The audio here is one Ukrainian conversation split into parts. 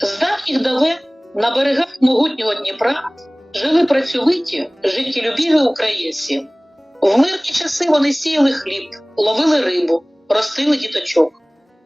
З давніх давен на берегах могутнього Дніпра жили працьовиті, життєлюбіві українці. В мирні часи вони сіяли хліб, ловили рибу, ростили діточок.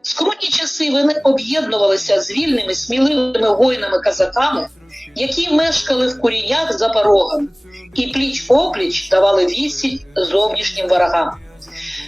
В скрутні часи вони об'єднувалися з вільними, сміливими воїнами-казаками, які мешкали в курінях за порогом, і пліч опліч давали відсіч зовнішнім ворогам.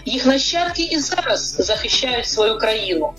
Їх нащадки і зараз захищають свою країну,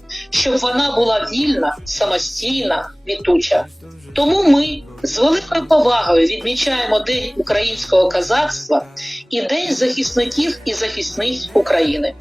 щоб вона була вільна, самостійна, квітуча. Тому ми з великою повагою відмічаємо День українського казацтва і День захисників і захисниць України.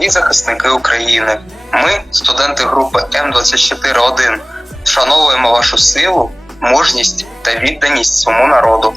Дорогі захисники України, ми, студенти групи М24-1, вшановуємо вашу силу, мужність та відданість своєму народу.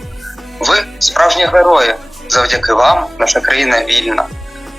Ви справжні герої. Завдяки вам наша країна вільна.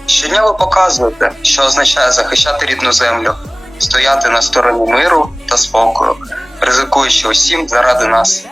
Щодня ви показуєте, що означає захищати рідну землю, стояти на стороні миру та спокою, ризикуючи усім заради нас.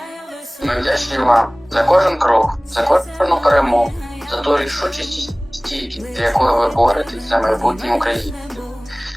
Ми вдячні вам за кожен крок, за кожну перемогу, за ту рішучість і стійкість, з якою ви боретесь за майбутнє України.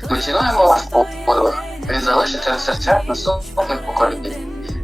Ми цінуємо ваш подвиг. Він залишиться в серцях наступних поколінь.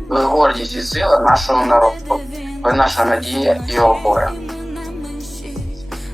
Ви гордість і сила нашого народу. Ви наша надія і опора.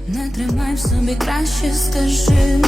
Не тримай в собі краще скажи.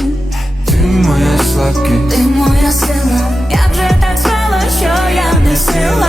Ти моя слабкість, Ти моя сила, я вже так знала, що я не сила.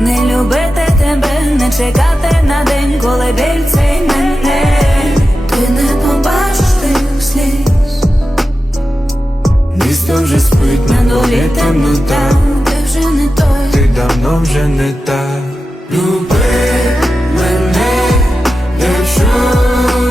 Не любити тебе, не чекати на день, коли біль темнота. темнота Ти вже не той. Ти давно вже не та Люби мене, якщо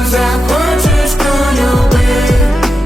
захочеш, то люби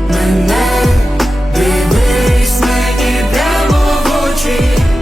мене, дивись мені прямо в очі,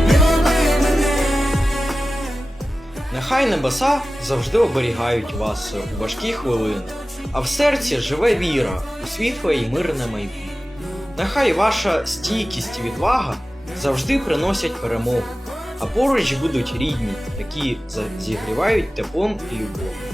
люби мене. Нехай небеса завжди оберігають вас у важкі хвилини, а в серці живе віра у світле і мирне майбутнє. Нехай ваша стійкість і відвага завжди приносять перемогу, а поруч будуть рідні, які зігрівають теплом і любов'ю.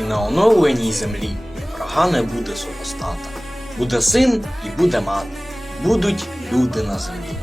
І на оновленій землі врага не буде супостата. Буде син і буде мати, будуть люди на землі.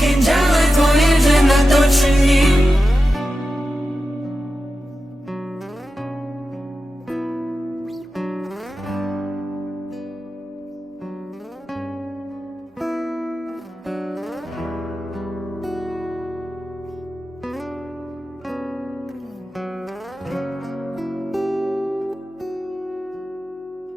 кінжали твої вже наточені.